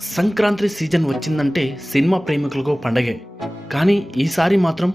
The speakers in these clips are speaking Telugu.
సంక్రాంతి సీజన్ వచ్చిందంటే సినిమా ప్రేమికులకు పండగే. కానీ ఈసారి మాత్రం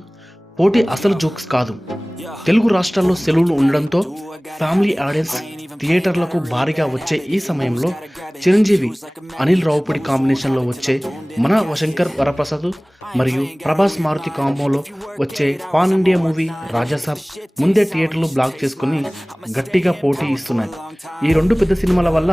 పోటీ అసలు జోక్స్ కాదు. తెలుగు రాష్ట్రాల్లో సెలవులు ఉండడంతో ఫ్యామిలీ ఆడియన్స్ థియేటర్లకు భారీగా వచ్చే ఈ సమయంలో చిరంజీవి అనిల్ రావుపూడి కాంబినేషన్లో వచ్చే మన వశంకర్ వరప్రసాద్ మరియు ప్రభాస్ మారుతి కాంబోలో వచ్చే పాన్ ఇండియా మూవీ రాజాసాబ్ ముందే థియేటర్లు బ్లాక్ చేసుకుని గట్టిగా పోటీ ఇస్తున్నాయి. ఈ రెండు పెద్ద సినిమాల వల్ల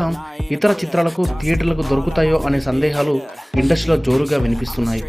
ఇతర చిత్రాలకు థియేటర్లకు దొరుకుతాయో అనే సందేహాలు ఇండస్ట్రీలో జోరుగా వినిపిస్తున్నాయి.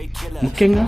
ముఖ్యంగా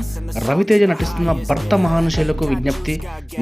రవితేజ నటిస్తున్న భర్త మహానుషులకు విజ్ఞప్తి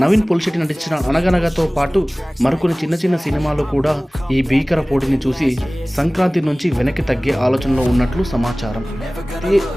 నవీన్ పులిశెట్టి నటించిన అనగనగతో పాటు మరికొన్ని చిన్న చిన్న సినిమాలు కూడా ఈ భీకర పోటీని చూసి సంక్రాంతి నుంచి వెనక్కి తగ్గే ఆలోచనలో ఉన్నట్లు సమాచారం.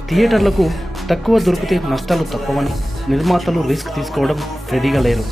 థియేటర్లకు తక్కువ దొరికితే నష్టాలు తప్పవని నిర్మాతలు రిస్క్ తీసుకోవడం రెడీగా లేరు.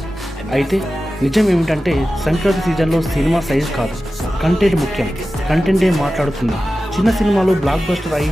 అయితే నిజం ఏమిటంటే సంక్రాంతి సీజన్లో సినిమా సైజ్ కాదు కంటెంట్ ముఖ్యం. కంటెంటే మాట్లాడుతుంది చిన్న సినిమాలు బ్లాక్ బస్టర్ అయి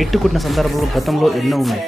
ఎట్టుకున్న సందర్భాలు గతంలో ఎన్నో ఉన్నాయి.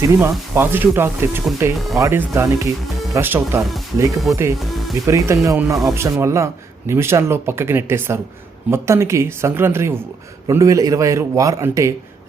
సినిమా పాజిటివ్ టాక్ తెచ్చుకుంటే ఆడియన్స్ దానికి రష్ అవుతారు. లేకపోతే విపరీతంగా ఉన్న ఆప్షన్ వల్ల నిమిషాల్లో పక్కకి నెట్టేస్తారు. మొత్తానికి సంక్రాంతి రెండు వేల ఇరవై ఆరు వార్ అంటే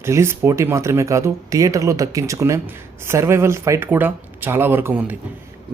రిలీజ్ పోటీ మాత్రమే కాదు థియేటర్లో దక్కించుకునే సర్వైవల్ ఫైట్ కూడా చాలా వరకు ఉంది.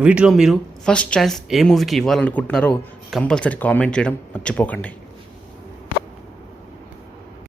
వీటిలో మీరు ఫస్ట్ ఛాయిస్ ఏ మూవీకి ఇవ్వాలనుకుంటున్నారో కంపల్సరీ కామెంట్ చేయడం మర్చిపోకండి.